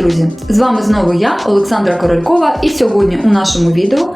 друзі! З вами знову я, Олександра Королькова, і сьогодні у нашому відео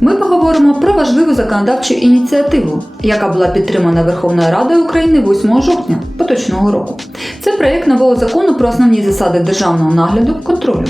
ми поговоримо про важливу законодавчу ініціативу, яка була підтримана Верховною Радою України 8 жовтня поточного року. Це проєкт нового закону про основні засади державного нагляду контролю.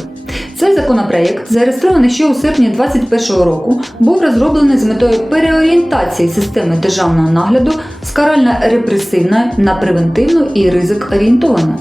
Цей законопроект, зареєстрований ще у серпні 2021 року, був розроблений з метою переорієнтації системи державного нагляду з карально-репресивної на превентивну і ризик орієнтовану.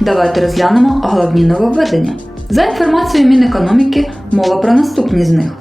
Давайте розглянемо головні нововведення. За інформацією Мінекономіки, мова про наступні з них.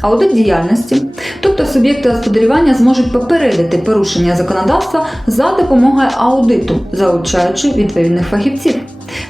Аудит діяльності, тобто суб'єкти господарювання зможуть попередити порушення законодавства за допомогою аудиту, залучаючи відповідних фахівців.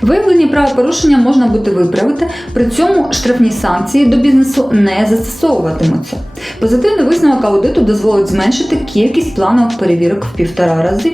Виявлені правопорушення можна буде виправити, при цьому штрафні санкції до бізнесу не застосовуватимуться. Позитивний висновок аудиту дозволить зменшити кількість планових перевірок в півтора рази.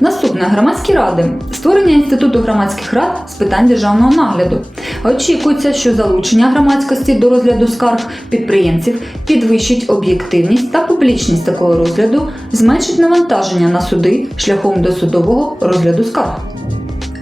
Наступне громадські ради. Створення інституту громадських рад з питань державного нагляду. Очікується, що залучення громадськості до розгляду скарг підприємців підвищить об'єктивність та публічність такого розгляду, зменшить навантаження на суди шляхом досудового розгляду скарг.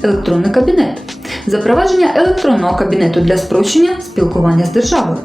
Електронний кабінет. Запровадження електронного кабінету для спрощення спілкування з державою.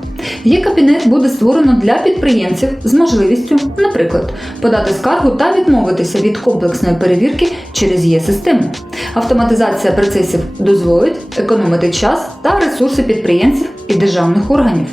Є кабінет буде створено для підприємців з можливістю, наприклад, подати скаргу та відмовитися від комплексної перевірки через є-систему. Автоматизація процесів дозволить економити час та ресурси підприємців і державних органів.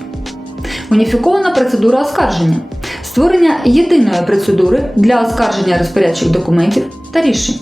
Уніфікована процедура оскарження. Створення єдиної процедури для оскарження розпорядчих документів та рішень.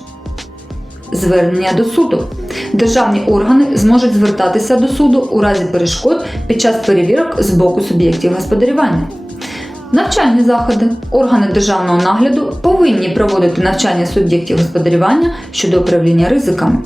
Звернення до суду. Державні органи зможуть звертатися до суду у разі перешкод під час перевірок з боку суб'єктів господарювання. Навчальні заходи. Органи державного нагляду повинні проводити навчання суб'єктів господарювання щодо управління ризиками.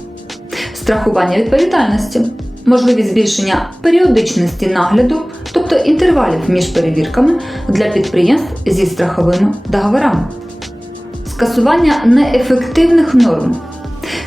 Страхування відповідальності. Можливість збільшення періодичності нагляду, тобто інтервалів між перевірками для підприємств зі страховими договорами. Скасування неефективних норм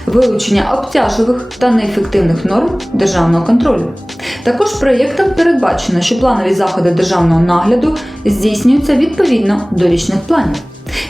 вилучення обтяжливих та неефективних норм державного контролю. Також проєктом передбачено, що планові заходи державного нагляду здійснюються відповідно до річних планів.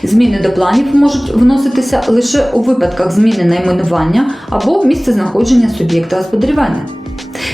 Зміни до планів можуть вноситися лише у випадках зміни найменування або місцезнаходження суб'єкта господарювання.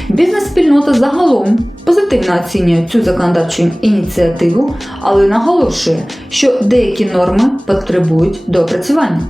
Бізнес-спільнота загалом позитивно оцінює цю законодавчу ініціативу, але наголошує, що деякі норми потребують доопрацювання.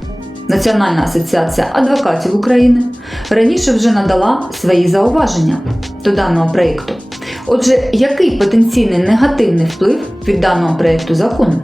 Національна асоціація адвокатів України раніше вже надала свої зауваження до даного проєкту. Отже, який потенційний негативний вплив від даного проєкту закону?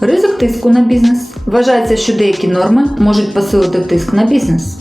Ризик тиску на бізнес. Вважається, що деякі норми можуть посилити тиск на бізнес.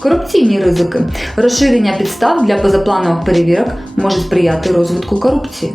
Корупційні ризики. Розширення підстав для позапланових перевірок може сприяти розвитку корупції.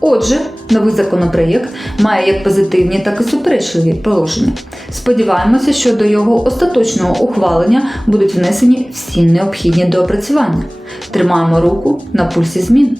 Отже, новий законопроєкт має як позитивні, так і суперечливі положення. Сподіваємося, що до його остаточного ухвалення будуть внесені всі необхідні доопрацювання. Тримаємо руку на пульсі змін.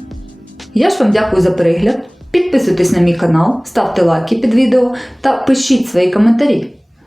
Я ж вам дякую за перегляд. Підписуйтесь на мій канал, ставте лайки під відео та пишіть свої коментарі.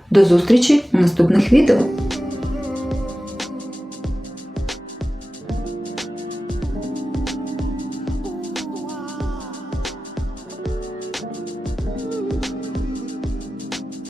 До зустрічі у наступних відео!